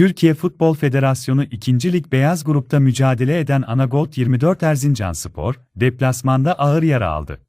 Türkiye Futbol Federasyonu 2. Lig Beyaz Grup'ta mücadele eden Anagolt 24 Erzincanspor, deplasmanda ağır yara aldı.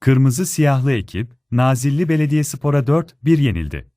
Kırmızı siyahlı ekip, Nazilli Belediyespor'a 4-1 yenildi.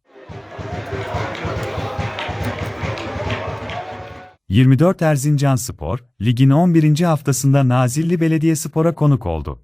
24 Erzincanspor, ligin 11. haftasında Nazilli Belediyespor'a konuk oldu.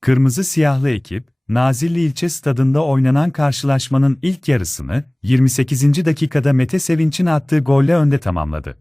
Kırmızı siyahlı ekip, Nazilli ilçe stadında oynanan karşılaşmanın ilk yarısını 28. dakikada Mete Sevinç'in attığı golle önde tamamladı.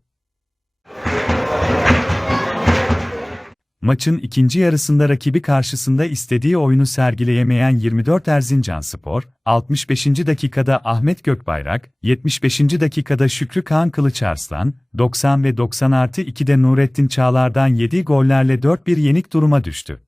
Maçın ikinci yarısında rakibi karşısında istediği oyunu sergileyemeyen 24 Erzincanspor, 65. dakikada Ahmet Gökbayrak, 75. dakikada Şükrü Kağan Kılıçarslan, 90 ve 90 artı 2'de Nurettin Çağlar'dan yediği gollerle 4-1 yenik duruma düştü.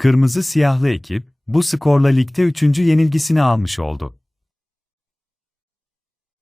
Kırmızı siyahlı ekip, bu skorla ligde 3. yenilgisini almış oldu.